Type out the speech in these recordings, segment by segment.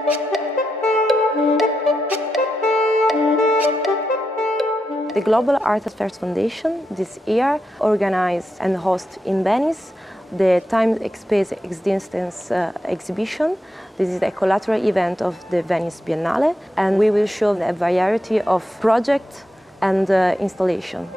The Global Art Affairs Foundation this year organized and host in Venice the Time Space Existence uh, exhibition. This is a collateral event of the Venice Biennale and we will show a variety of projects and uh, installation.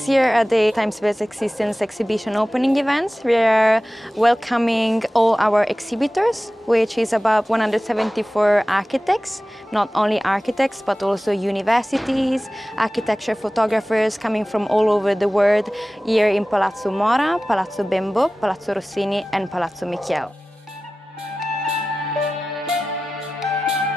This year at the Time Space Existence exhibition opening events, we are welcoming all our exhibitors, which is about 174 architects, not only architects, but also universities, architecture photographers coming from all over the world here in Palazzo Mora, Palazzo Bembo, Palazzo Rossini and Palazzo Michiel.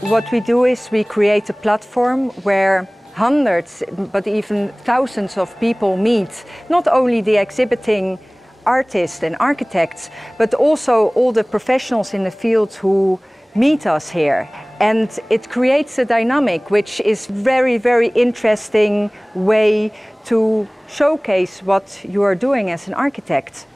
What we do is we create a platform where hundreds, but even thousands of people meet not only the exhibiting artists and architects, but also all the professionals in the field who meet us here. And it creates a dynamic which is very, very interesting way to showcase what you are doing as an architect.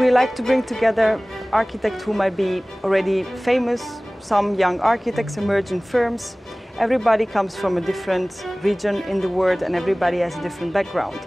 We like to bring together architects who might be already famous, some young architects, emerging firms. Everybody comes from a different region in the world and everybody has a different background.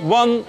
One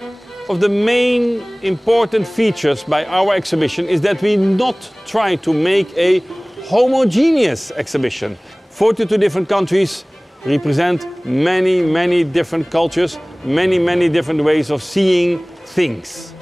of the main important features by our exhibition is that we not try to make a homogeneous exhibition. 42 different countries represent many, many different cultures, many, many different ways of seeing things.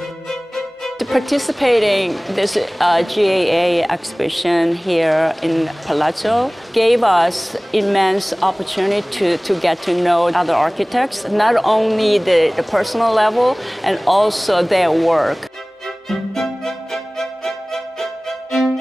Participating this uh, GAA exhibition here in Palazzo gave us immense opportunity to, to get to know other architects, not only the, the personal level and also their work.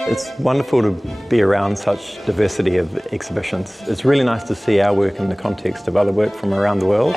It's wonderful to be around such diversity of exhibitions. It's really nice to see our work in the context of other work from around the world.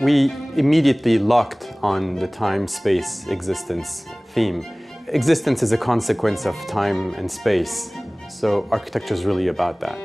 We immediately locked on the time-space existence theme. Existence is a consequence of time and space, so architecture is really about that.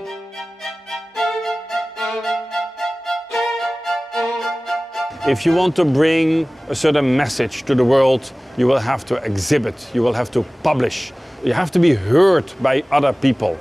If you want to bring a certain message to the world, you will have to exhibit, you will have to publish, you have to be heard by other people.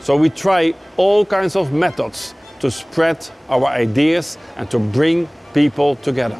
So we try all kinds of methods to spread our ideas and to bring people together.